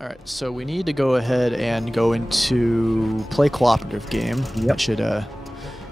Alright, so we need to go ahead and go into play cooperative game. Yep. It should uh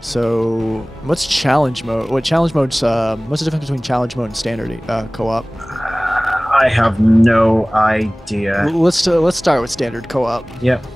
so what's challenge mode? What challenge mode's um what's the difference between challenge mode and standard uh, co-op? I have no idea. L- Let's uh, let's start with standard co-op. Yep.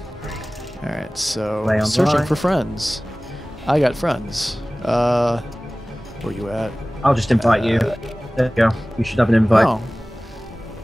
Alright, so searching for friends. I got friends. Uh where you at? I'll just invite you. Uh, There you go. You should have an invite. Oh.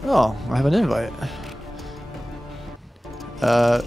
Oh, I have an invite. Uh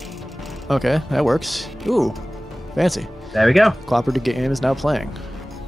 okay, that works. Ooh, fancy. There we go. Cooperative game is now playing.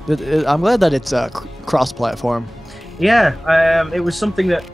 It- it- I'm glad that it's uh, cross-platform. Yeah, um, it was something that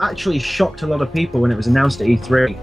actually shocked a lot of people when it was announced at E3.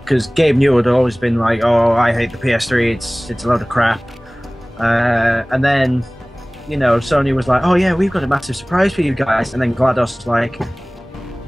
Because Gabe Newell had always been like, "Oh, I hate the PS3. It's it's a load of crap." Uh, and then, you know, Sony was like, "Oh yeah, we've got a massive surprise for you guys." And then GLaDOS like,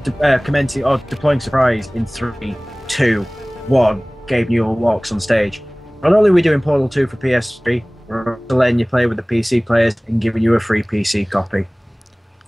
de- uh, commenting or deploying surprise in three, two, one. Gabe Newell walks on stage. Not only are we doing Portal 2 for PS3, we're also letting you play with the PC players and giving you a free PC copy.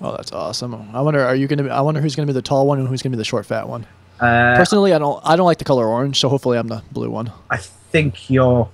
Oh, that's awesome. I wonder, are you gonna? Be, I wonder who's gonna be the tall one and who's gonna be the short, fat one. Uh, Personally, I don't. I don't like the color orange, so hopefully I'm the blue one. I think you're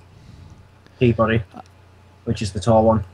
Peabody, which is the tall one.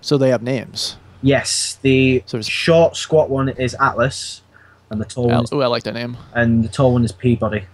So they have names. Yes, the So short, squat one is Atlas, and the tall one Al- Ooh, I like that name. and the tall one is Peabody.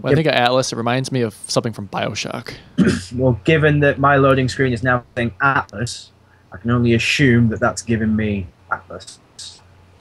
When I think of Atlas, it reminds me of something from Bioshock. Well, given that my loading screen is now saying Atlas, I can only assume that that's giving me Atlas.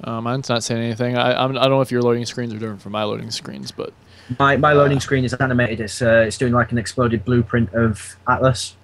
Uh, mine's not saying anything. I, I'm, I don't know if your loading screens are different from my loading screens, but My my loading screen is animated. It's uh, it's doing like an exploded blueprint of Atlas.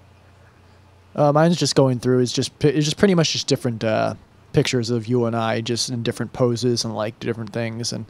uh, mine's just going through. It's just it's just pretty much just different uh, pictures of you and I, just in different poses and like different things. And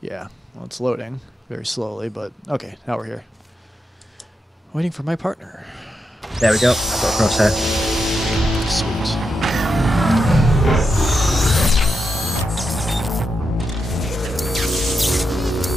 yeah, well, it's loading very slowly, but okay, now we're here. Waiting for my partner. There we go. I've got a crosshair. Sweet.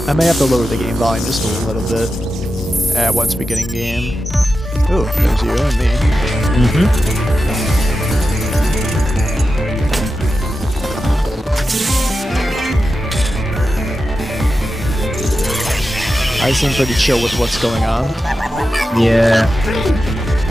I may have to lower the game volume just a little bit at once we get in game. Ooh, there's you and me. Mm-hmm. I seem pretty chill with what's going on. Yeah.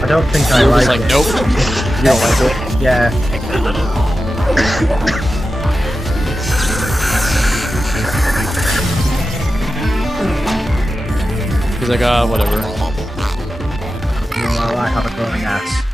I don't think I You're like, just like, it. nope. You don't like it. Yeah. He's like, uh, whatever. Well, I have a growing ass.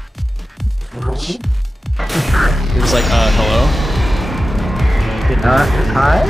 He's just like, uh, hello? Uh, hi?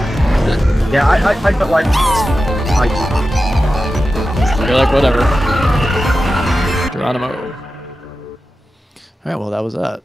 Yeah, I, I, I got like. I, You're like, whatever. Geronimo. Alright, well, that was that.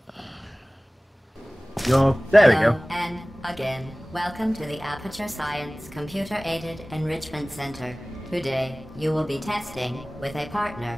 you're. There we go. And again, welcome to the Aperture Science Computer Aided Enrichment Center. Today, you will be testing with a partner.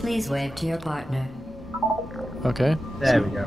Please wave to your partner. Okay. There we go.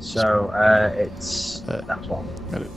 So, uh, it's. Uh, That's one. Got it.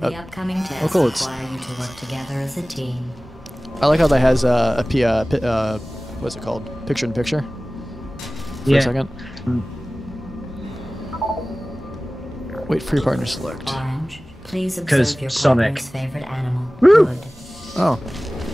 The Uh, upcoming tests oh, cool, it's- require you to work together as a team. I like how that has uh, a P, uh, pi- uh, what's it called? Picture in picture? For Yeah. a second. Wait for your partner to select. Orange, please 'Cause observe your Sonic. partner's favorite animal. Woo! Wood. Oh.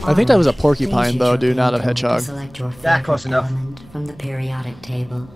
I think that was a porcupine, though, use your dude, not a pin tool to hedgehog. Select your Yeah, close enough. element from the periodic table.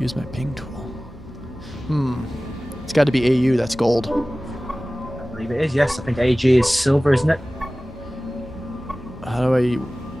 Use my ping tool. Hmm. It's got to be AU, that's gold. I believe it is, yes. I think AG is silver, isn't it? How do I.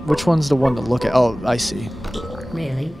Which one's the one to look at? Oh, I see. Really?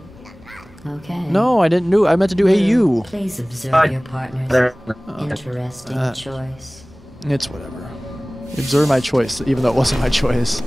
Okay. No, I didn't do I meant to do AU. Please observe your partner's There. interesting Uh, choice. It's whatever. Observe my choice, even though it wasn't my choice.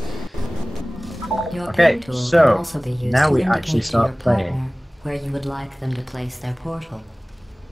Your Okay, tool so, can also be used now to we indicate actually to start your playing. where you would like them to place their portal.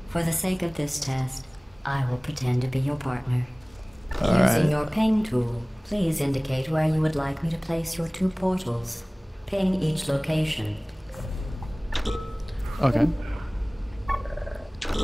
For the sake of this test, I will pretend to be your partner. Using Alright. your ping tool, please indicate where you would like me to place your two portals. Ping each location. Okay.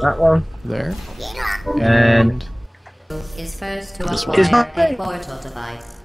That one. There. And. Is first to This acquire one. a portal device.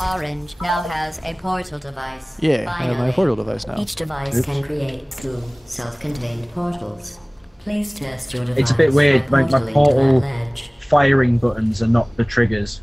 Orange now has a portal device. Yeah, I have my portal device now. Each device Oops. can create two self-contained portals. Please test your device. It's a bit weird, by my- my portal- ledge. Firing buttons and not the triggers.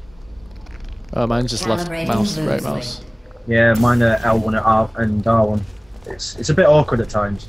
Oh, mine's just left mouse, boost right mouse. Yeah, mine are L1 and R and R1. It's it's a bit awkward at times.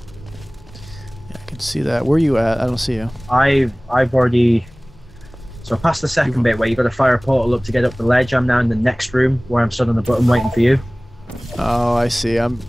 Yeah, I can see that. Where are you at? I don't see you. I've I've already so past the second bit where you've got to fire a portal up to get up the ledge. I'm now in the next room where I'm stood on the button waiting for you. Oh, I see. I'm.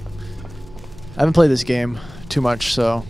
I haven't played this game too much, so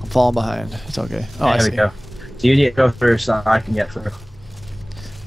I'm falling behind. It's okay. Oh, I there see. we go. So you need to go through so I can get through.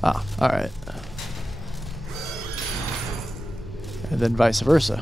Ah, all right. And then vice versa.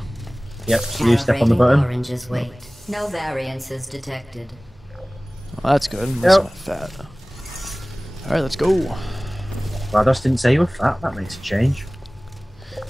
Yep. So you step on the Calibrating button. Orange's weight. No variances detected. Well, that's good. Unless Yep. I'm fat. All right, let's go. GLaDOS didn't say you were fat. That makes a change.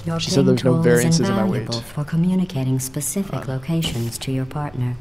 Your She said there's no tool is variances in my invaluable weight. for communicating specific locations to your partner.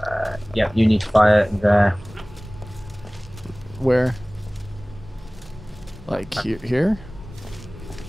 Uh, Yep. You need to fire there. Where? Like here? Here?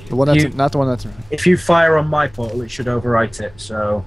The one that's You- not the one that's. If you fire on my portal, it should overwrite it. So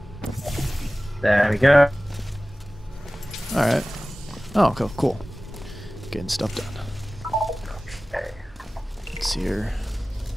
there we go. All right. Oh, cool. Cool. Getting stuff done. Let's see here.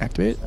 Activate.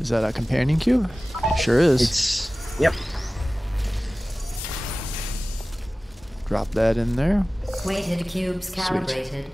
Is that a companion cube? Sure is. It's yep. Drop that in there. Weighted cubes calibrated.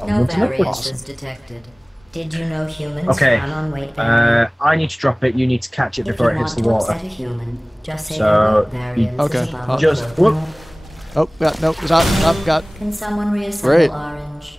Oh, No what's up? variances Awesome. detected. Did you know humans Okay, run on weight Uh. I need to drop it. You need to catch it If before it hits the water. upset a human, just say So, the weight variance is Okay, uh, Just whoop. Oh, got no, stop, stop, got. Can someone reassemble Great. orange?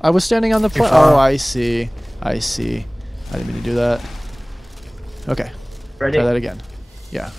I was standing on the Too pla- Oh, I see. I see. I didn't mean to do that. Okay, Ready? try that again. Yeah.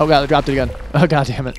Oh god, I dropped it again. Oh god damn it.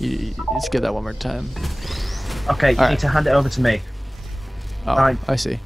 You, you, let's get that one more time. Okay, you Alright. need to hand it over to me. Oh, Alright. I see.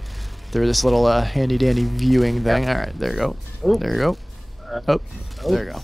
Through this little uh, handy dandy viewing thing. All right, there you go. There you go. Uh, Oh, oh. there you go.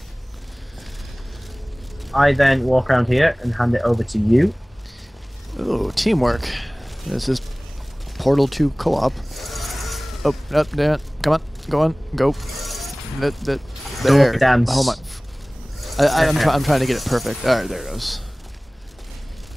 I then walk around here and hand it over to you. Oh, teamwork. This is Portal 2 co-op. Oh, up, there. Come on, go on, go. That, that, there. dance. Oh my. I, I, I'm, try, I'm trying to get it perfect. All right, there it goes.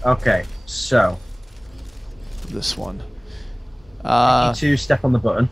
Okay, so This one. you Uh, need to step on the button.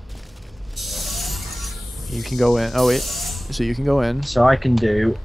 you can go in. Oh wait, so you can go in. So I can do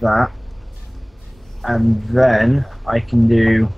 that, and then I can do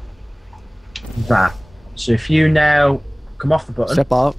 that. So if you now come off the button Step up.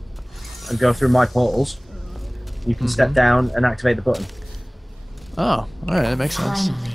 and go through my portals, you can step Mhm. down and activate the button. Oh, all right, that makes sense. Finally.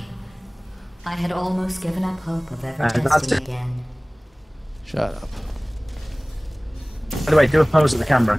I had almost given up hope of ever Uh, that's testing again. Shut up. By the way, do a pose at the camera.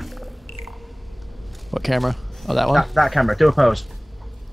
What camera? Oh, that one. That, that camera, do a pose.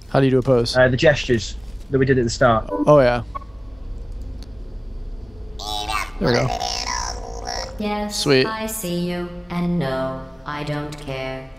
How do you do a pose? Uh, the gestures that we did at the start. Oh yeah. There we go. Yes, Sweet. I see you, and no, I don't care.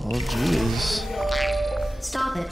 Oh jeez. Stop it.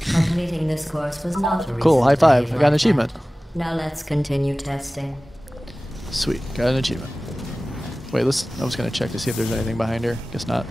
Completing this course was not a reason Cool. High five. I got an achievement. Now let's continue testing. Sweet. Got an achievement. Wait, let's. I was gonna check to see if there's anything behind her. Guess not.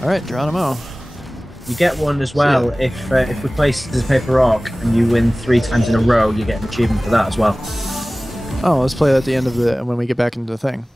All right, Geronimo. You get one as well if uh, if we place scissors paper rock and you win three times in a row. You get an achievement for that as well. Oh, let's play that at the end of the when we get back into the thing.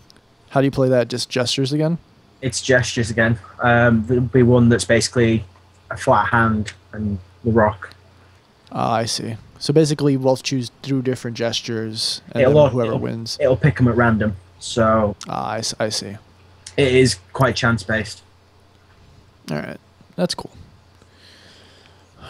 How do you play that? Just gestures again? It's gestures again. Um, there'll be one that's basically a flat hand and the rock. Ah, I see. So basically, we'll choose through different gestures, and It'll all- whoever it'll- wins. It'll pick them at random, so Ah, I, I see. it is quite chance based. All right, that's cool.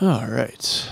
All right.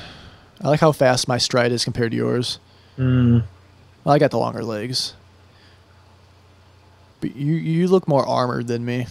I like how fast my stride is compared to yours. Mm, Well, I got the longer legs. But you you look more armored than me.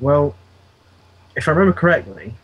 well, if I remember correctly,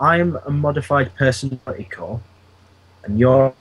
I'm a modified personality core, and you're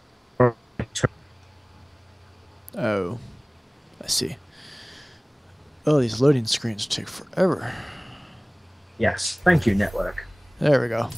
Oh, I see. Oh, these loading screens take forever. yes. Thank you, network. There we go.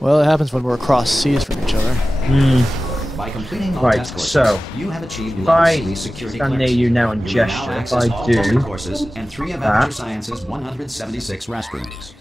Well, it happens when we're across seas from each other. Mm, By completing all Right, test courses, so, you have achieved if level security stand near you now and gesture, now if I do testing courses and three of that- Science's 176 restrooms.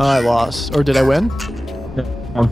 Oh, I lost. Or did I win?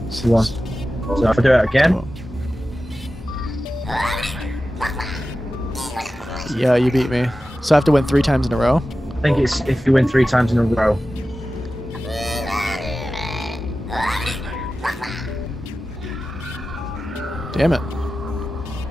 it's the one. So if I do it again, Yeah, you beat me. So I have to win three times in a row. I think it's if you win three times in a row. Damn it.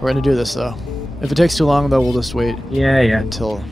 We're gonna do this though. If it takes too long though, we'll just wait Yeah, yeah. until.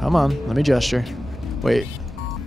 Come on, let me gesture. Wait,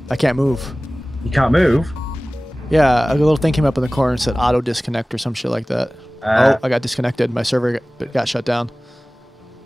I can't move. You can't move. Yeah, a little thing came up in the corner and said auto disconnect or some shit like that. Uh, oh, I got disconnected. My server got, got shut down.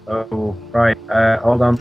Oh, right. Uh, hold on.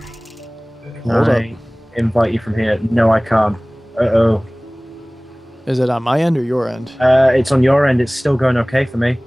Hold I invite you from here? No, I can't. Uh oh. Is it on my end or your end? Uh, it's on your end. It's still going okay for me.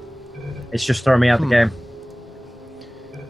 It's just throwing me out Hmm. the game.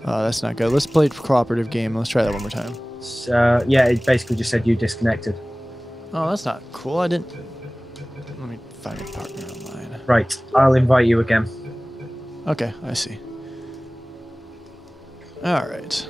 Oh, that's not good. Let's play a cooperative game. Let's try that one more time. So, uh, yeah, it basically just said you disconnected. Oh, that's not cool. I didn't. Let me find a partner online. Right. I'll invite you again. Okay, I see. All right.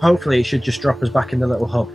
Hopefully, it should just drop us back in the little hub.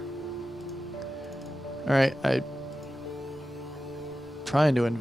All right. I trying to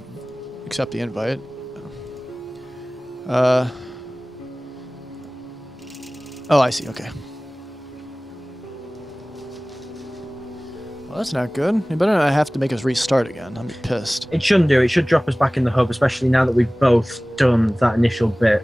accept the invite. Uh. Oh, I see. Okay. Well, that's not good. You better not have to make us restart again. I'm pissed. It shouldn't do. It should drop us back in the hub, especially now that we've both done that initial bit.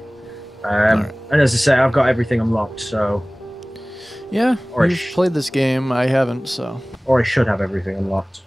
Um, Alright. And as I say, I've got everything unlocked, so Yeah, Or you've played this game. I haven't, so or I should have everything unlocked.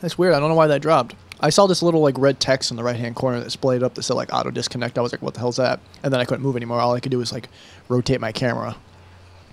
that's weird. I don't know why that dropped. I saw this little like red text in the right hand corner that displayed up that said like auto disconnect. I was like, what the hell's that? And then I couldn't move anymore. All I could do was like rotate my camera.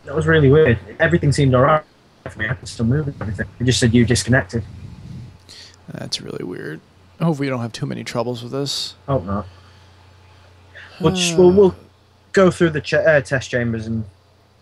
That was really weird. Everything seemed alright for me. I could still move and everything. It just said you disconnected. That's really weird. I hope we don't have too many troubles with this. Hope not. We'll, just, we'll, we'll go through the ch- uh, test chambers and,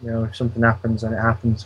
you know, if something happens, then it happens.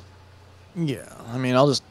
Yeah, I mean, I'll just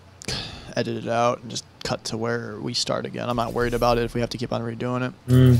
edit it out and just cut to where we start again. I'm not worried about it if we have to keep on redoing it. Mm,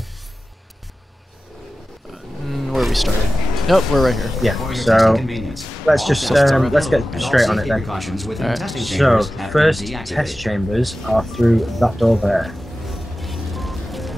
Mm, where are we started? Nope, we're right here. yeah, so convenience, let's just, um, let's get available, and all straight on it then. precautions within Alright. testing So, chambers have been first test chambers are through that door there.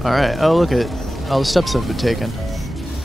All right. Oh, look at all the steps have been taken.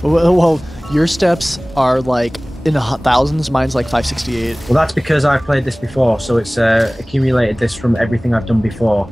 Well, well, your steps are like in the thousands. Mine's like 568. Well, that's because I've played this before, so it's uh, accumulated this from everything I've done before.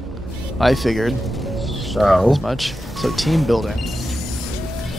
I figured So, as much. So team building.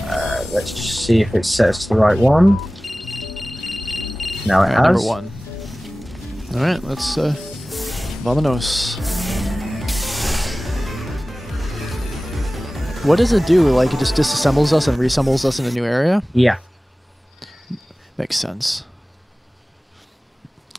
uh, let's just see if it sets the right one. Now it right, has. number one. All right, let's uh, vamonos. What does it do? Like it just disassembles us and reassembles us in a new area? Yeah. Makes sense.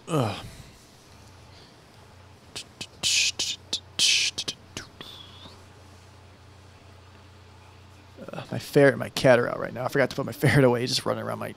Ugh. Uh, my ferret and my cat are out right now. I forgot to put my ferret away. He's just running around my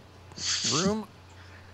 room.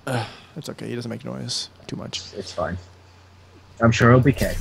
Uh, it's okay. He doesn't make noise too much. It's fine. I'm sure it'll be okay.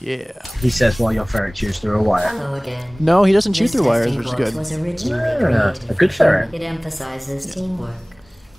Yeah. He says while your ferret chews through a wire. Hello again. No, he doesn't chew through wires, which is good. Was originally Yeah, a good ferret. It emphasizes teamwork.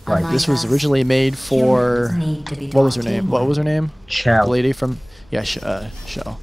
Right, Unlike This was originally made for. humans need to be What was her taught name? What was her name? The lady from. Yeah, sh- uh, Chell.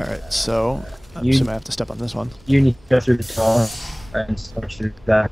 Alright, so. I'm You- assuming I have to step on this one. You need to go through the door and switch through that.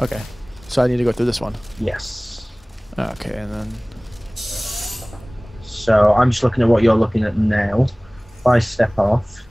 Okay. So I need to go through this one. Yes. Okay, and then. So I'm just looking at what you're looking at now. If I step off.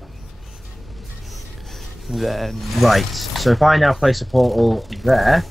Then. Right. So if I now place a portal there,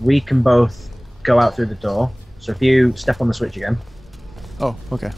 we can both go out through the door. So if you step on the switch again. Oh, okay.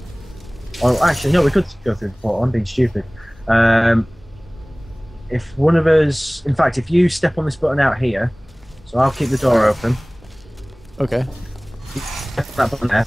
Oh, actually, no, we could go through the portal. I'm being stupid. Um, if one of us, in fact, if you step on this button out here, so I'll keep the door open. Okay. That button there.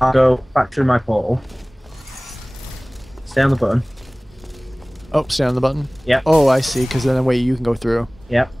I'll go back through my portal. Stay on the button. Oh, stay on the button? Yep. Oh, I see, because then the way you can go through. Yep.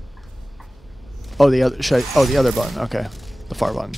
Oh, the other. Should I, oh, the other button. Okay. The far button.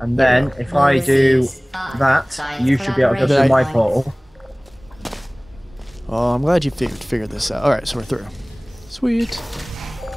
And then if I do that, you should be able to go through I- my portal. Oh, I'm glad you figured figured this out. Alright, so we're through. Sweet.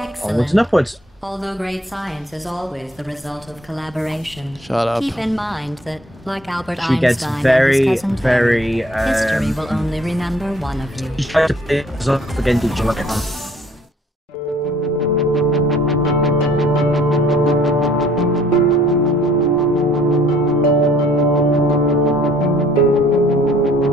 Onwards Excellent. and upwards. Although great science is always the result of collaboration, Shut up. keep in mind that, like Albert She gets Einstein very, and his cousin very, um, history will only remember one of you. She tried to play us off against each other.